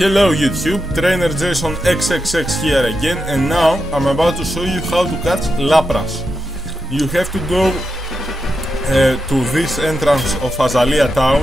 Hello YouTube, Trainer Jason XXX here again and now I'm about to show you how to catch Lapras. You have to go uh, to this entrance of Azalea Town,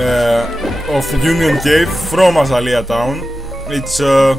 uh, of Union Cave from Azalea Town. It's uh,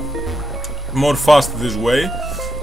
more fast this way.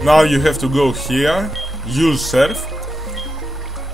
Now you have to go here, use surf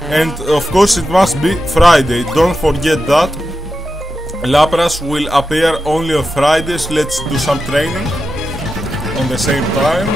and of course it must be Friday, don't forget that Lapras will appear only on Fridays. Let's do some training on the same time.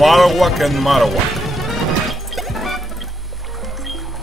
Marowak and Marowak.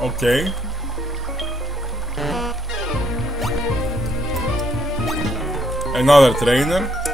Okay. Another trainer.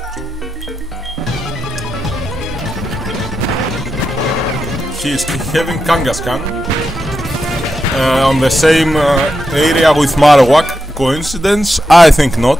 He is having Kangaskhan uh, on the same uh, area with Marowak. Coincidence? I think not.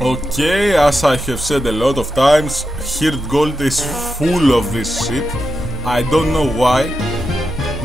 Okay, as I have said a lot of times, Heart Gold is full of this shit. I don't know why.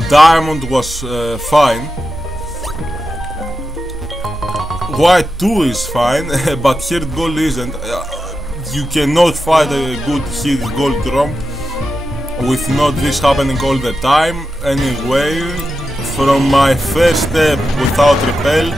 Diamond was uh, fine. White 2 is fine, but Heart Gold isn't. You cannot fight a good Heart Gold ROM with not this happening all the time. Anyway, from my first step without repel,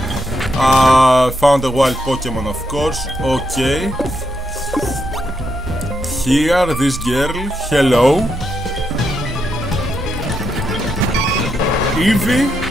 I found a wild Pokemon of course. Okay. Here, this girl, hello. Eevee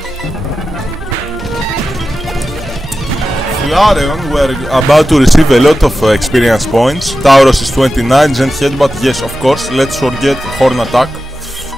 Flareon we're about to receive a lot of uh, experience points. Tauros is 29, Zen Headbutt, yes of course. Let's forget Horn Attack.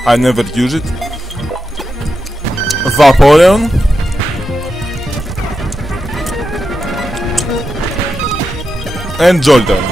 I never use it. Vaporeon. And Jolteon.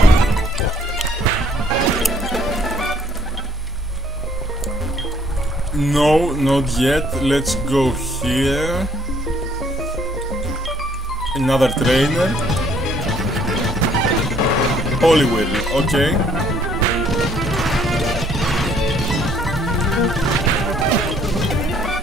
No, not yet. Let's go here another trainer. Poliwhirl, okay.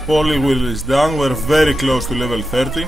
Poliwhirl is done, we're very close to level 30.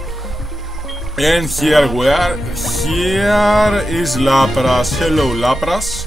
And here we are. Here is Lapras. Hello Lapras.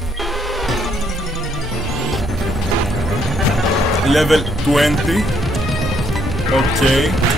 Level 20. Okay.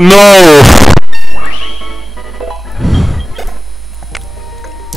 No!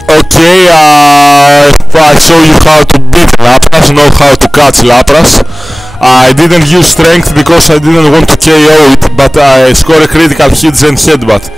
Okay, uh, I show you how to beat Lapras, know how to catch Lapras. I didn't use strength because I didn't want to KO it, but I score a critical hit Zen Headbutt.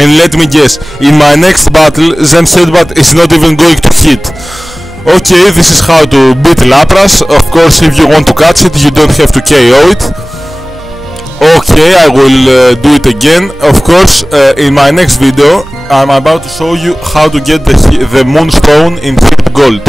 And let me guess, in my next battle, Zen Headbutt is not even going to hit. Okay, this is how to beat Lapras. Of course, if you want to catch it, you don't have to KO it okay I will uh, do it again. Of course uh, in my next video I'm about to show you how to get the, the moonstone in Gold